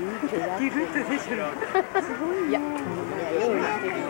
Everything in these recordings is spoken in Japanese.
見てやってギフトでしょすごい。い。やい。や用意してるよ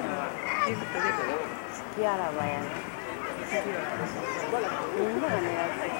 ギフトで好きあらばやねみんなが狙ってる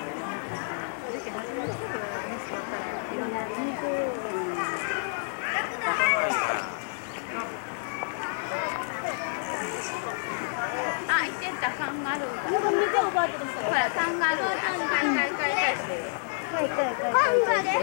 あ、い。てたカンガルーだ。なんか見ておばあちゃんほらカンガルー。あ、カイカイカイカイしてる。はい。はい。はい。カンガでん。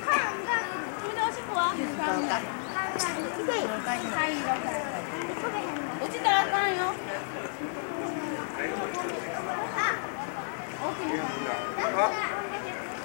カンガそれでおしっこはカンガルー。灰色から。落ちたらあかんよ。あ、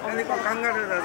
何かカンガルーだぞ。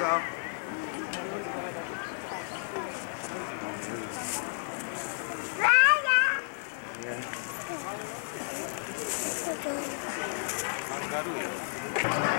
すご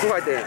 Słuchaj ty.